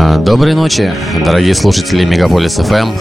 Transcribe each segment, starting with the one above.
Доброй ночи, дорогие слушатели Мегаполис FM.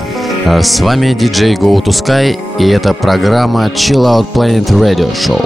А, С вами диджей Go to Sky, и это программа Chill Out Planet Radio Show.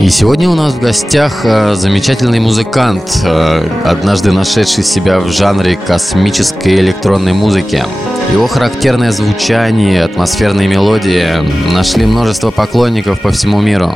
И сегодня у нас в гостях а, замечательный музыкант, а, однажды нашедший себя в жанре космической электронной музыки. Его характерное звучание, атмосферные мелодии нашли множество поклонников по всему миру.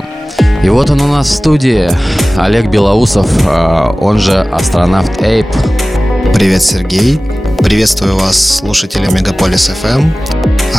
И вот он у нас в студии, Олег Белоусов, а, он же астронавт Эйп. Привет, Сергей. Приветствую вас, слушатели Мегаполис FM.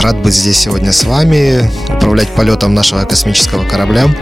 Рад быть здесь сегодня с вами, управлять полетом нашего космического корабля.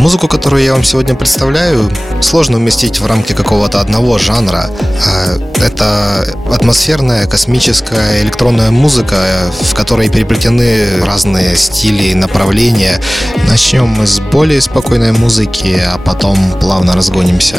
Музыку, которую я вам сегодня представляю, сложно уместить в рамки какого-то одного жанра. А, Это атмосферная, космическая, электронная музыка, в которой переплетены разные стили и направления. Начнем мы с более спокойной музыки, а потом плавно разгонимся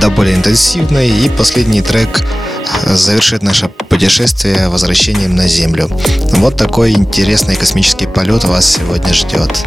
до более интенсивной. И последний трек завершит наше путешествие возвращением на Землю. Вот такой интересный космический полет вас сегодня ждет.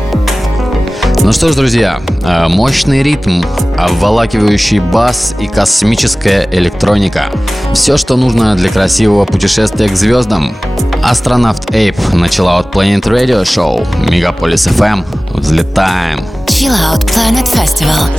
Ну что ж, друзья, э, мощный ритм, обволакивающий бас и космическая электроника. Все, что нужно для красивого путешествия к звездам. Астронавт Эйп начала от Planet Radio Show, Мегаполис FM. Взлетаем. Chill Out Planet Festival.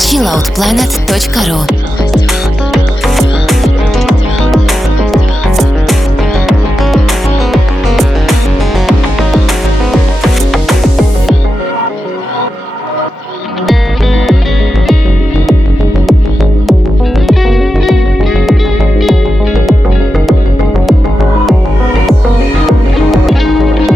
chilloutplanet.ru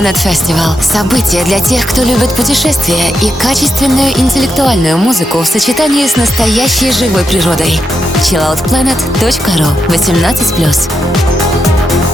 Planet Festival – событие для тех, кто любит путешествия и качественную интеллектуальную музыку в сочетании с настоящей живой природой. chilloutplanet.ru 18+.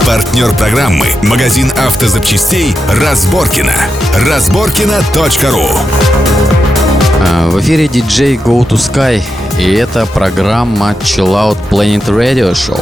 Партнер программы – магазин автозапчастей «Разборкина». Разборкина.ру А, В эфире диджей Go to Sky, и это программа Chill Out Planet Radio Show.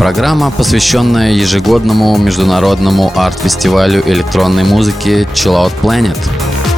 Программа, посвященная ежегодному международному арт-фестивалю электронной музыки Chill Out Planet.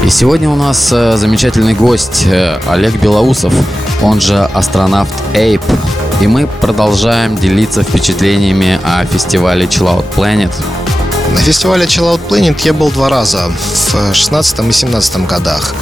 И сегодня у нас э, замечательный гость э, Олег Белоусов, он же астронавт Эйп. И мы продолжаем делиться впечатлениями о фестивале Chill Out Planet. На фестивале Chill Out Planet я был два раза, в 16 и 17 годах.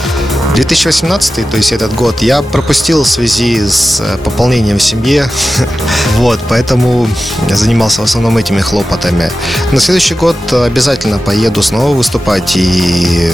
2018, то есть этот год, я пропустил в связи с э, пополнением в семье. Вот, поэтому я занимался в основном этими хлопотами. На следующий год обязательно поеду снова выступать и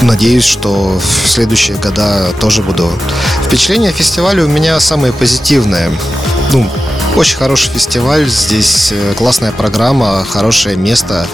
надеюсь, что в следующие года тоже буду. Впечатление фестиваля у меня самые позитивные. Ну, очень хороший фестиваль, здесь э, классная программа, хорошее место,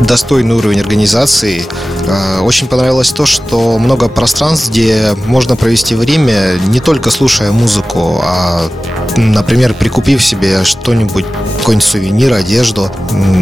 достойный уровень организации. А, Очень понравилось то, что много пространств, где можно провести время не только слушая музыку, а например, прикупив себе что-нибудь, какой-нибудь сувенир, одежду.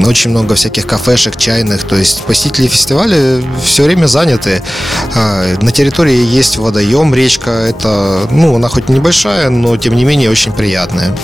Очень много всяких кафешек, чайных. То есть посетители фестиваля все время заняты. А, на территории есть водоем, речка. Это, ну, она хоть небольшая, но тем не менее очень приятная.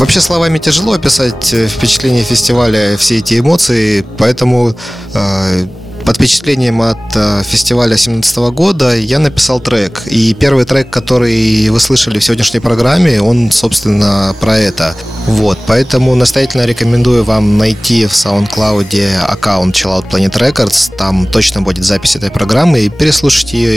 Вообще словами тяжело описать э, впечатление фестиваля, все эти эмоции, поэтому э, под впечатлением от э, фестиваля 2017 года я написал трек. И первый трек, который вы слышали в сегодняшней программе, он, собственно, про это. Вот, поэтому настоятельно рекомендую вам найти в SoundCloud аккаунт Chill Out Planet Records. Там точно будет запись этой программы и переслушать ее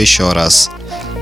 еще раз.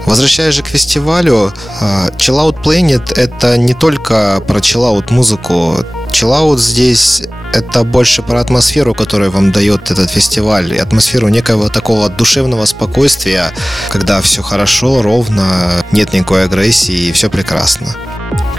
Возвращаясь же к фестивалю, э, Chill Out Planet это не только про out музыку. Out здесь это больше про атмосферу, которую вам дает этот фестиваль, и атмосферу некого такого душевного спокойствия, когда все хорошо, ровно, нет никакой агрессии и все прекрасно.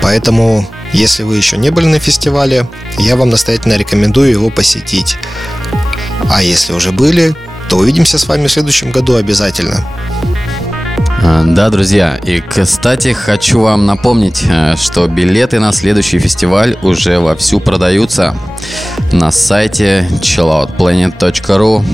Поэтому, если вы еще не были на фестивале, я вам настоятельно рекомендую его посетить. А если уже были, то увидимся с вами в следующем году обязательно. А, да, друзья, и, кстати, хочу вам напомнить, э, что билеты на следующий фестиваль уже вовсю продаются на сайте chilloutplanet.ru.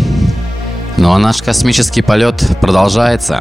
Ну а наш космический полет продолжается.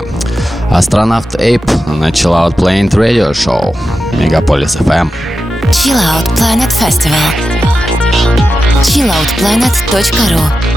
Астронавт Эйп на Chill Out Planet Radio Show. Мегаполис FM. Chill Out Planet Festival. chilloutplanet.ru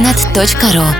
chilloutplanet.ru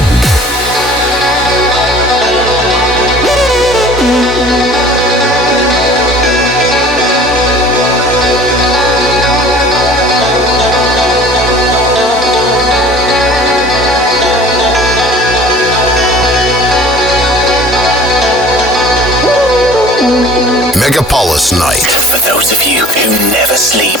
who never sleep.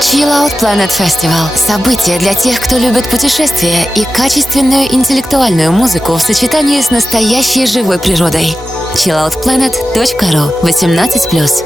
Chill Out Planet Festival – событие для тех, кто любит путешествия и качественную интеллектуальную музыку в сочетании с настоящей живой природой. chilloutplanet.ru 18+.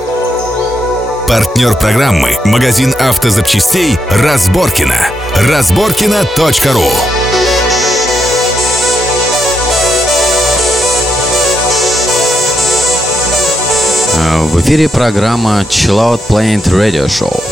Партнер программы – магазин автозапчастей «Разборкина». Разборкина.ру В эфире программа Chill Out Planet Radio Show.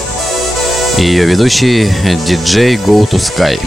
Ее ведущий диджей Go to Sky.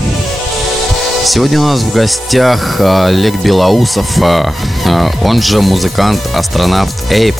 Сегодня у нас в гостях э, Олег Белоусов, э, э, он же музыкант-астронавт Эйп.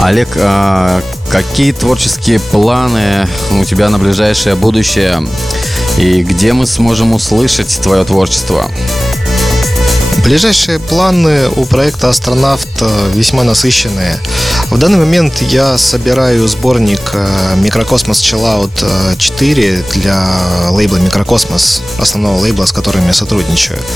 Олег, э, какие творческие планы у тебя на ближайшее будущее? И где мы сможем услышать твое творчество? Ближайшие планы у проекта «Астронавт» э, весьма насыщенные. В данный момент я собираю сборник э, «Микрокосмос Chillout э, 4» для лейбла «Микрокосмос», основного лейбла, с которым я сотрудничаю.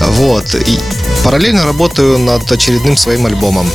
Вот. И параллельно работаю над очередным своим альбомом.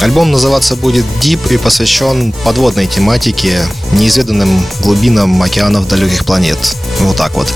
Альбом называться будет Deep и посвящен подводной тематике, неизведанным глубинам океанов далеких планет. Вот так вот.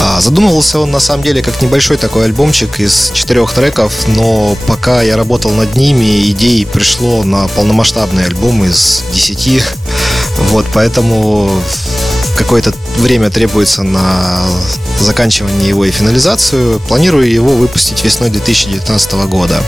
А, Задумывался он на самом деле как небольшой такой альбомчик из четырех треков, но пока я работал над ними, идей пришло на полномасштабный альбом из десяти. Вот, поэтому какое-то время требуется на заканчивание его и финализацию. Планирую его выпустить весной 2019 года.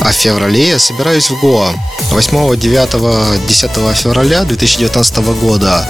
А в феврале я собираюсь в Гоа. 8, 9, 10 февраля 2019 года.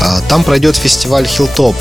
А, Там пройдет фестиваль Hilltop.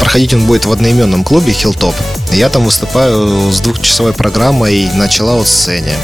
Проходить он будет в одноименном клубе Hilltop. Я там выступаю с двухчасовой программой на чиллаут сцене.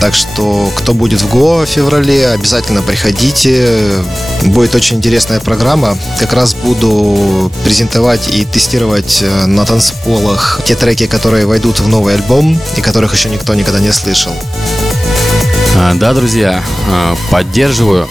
Так что, кто будет в Гоа в феврале, обязательно приходите. Будет очень интересная программа. Как раз буду презентовать и тестировать э, на танцполах те треки, которые войдут в новый альбом и которых еще никто никогда не слышал. А, Да, друзья, а, поддерживаю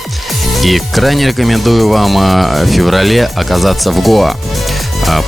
и крайне рекомендую вам а, в феврале оказаться в Гоа,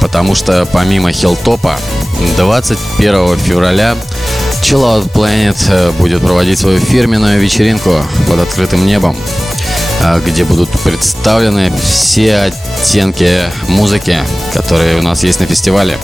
потому что помимо Хилтопа 21 февраля Chill Out Planet э, будет проводить свою фирменную вечеринку под открытым небом, а, где будут представлены все оттенки музыки, которые у нас есть на фестивале.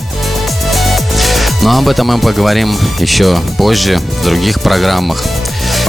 Но об этом мы поговорим еще позже в других программах,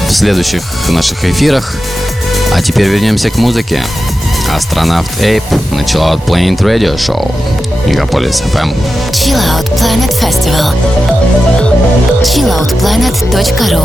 в следующих наших эфирах. А теперь вернемся к музыке. Астронавт Эйп на Chill Out Planet Radio Show. Мегаполис FM. Chill Out Planet Festival. chilloutplanet.ru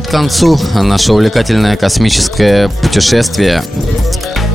подходит к концу наше увлекательное космическое путешествие.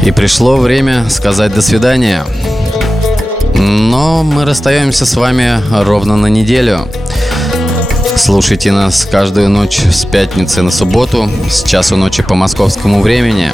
И пришло время сказать до свидания. Но мы расстаемся с вами ровно на неделю. Слушайте нас каждую ночь с пятницы на субботу с часу ночи по московскому времени.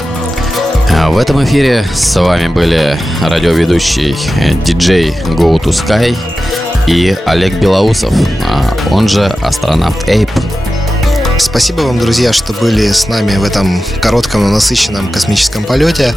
А В этом эфире с вами были радиоведущий э, диджей Go to Sky и Олег Белоусов, а он же астронавт Эйп. Спасибо вам, друзья, что были с нами в этом коротком, но насыщенном космическом полете.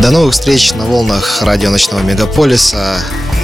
До новых встреч на волнах радио Ночного Мегаполиса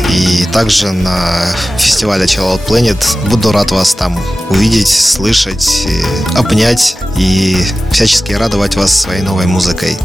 и также на фестивале Chill Out Planet. Буду рад вас там увидеть, слышать, э, обнять и всячески радовать вас своей новой музыкой.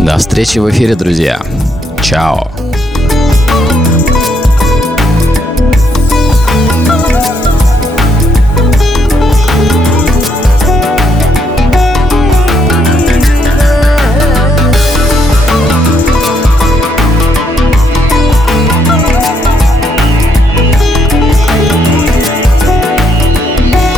До встречи в эфире, друзья. Чао.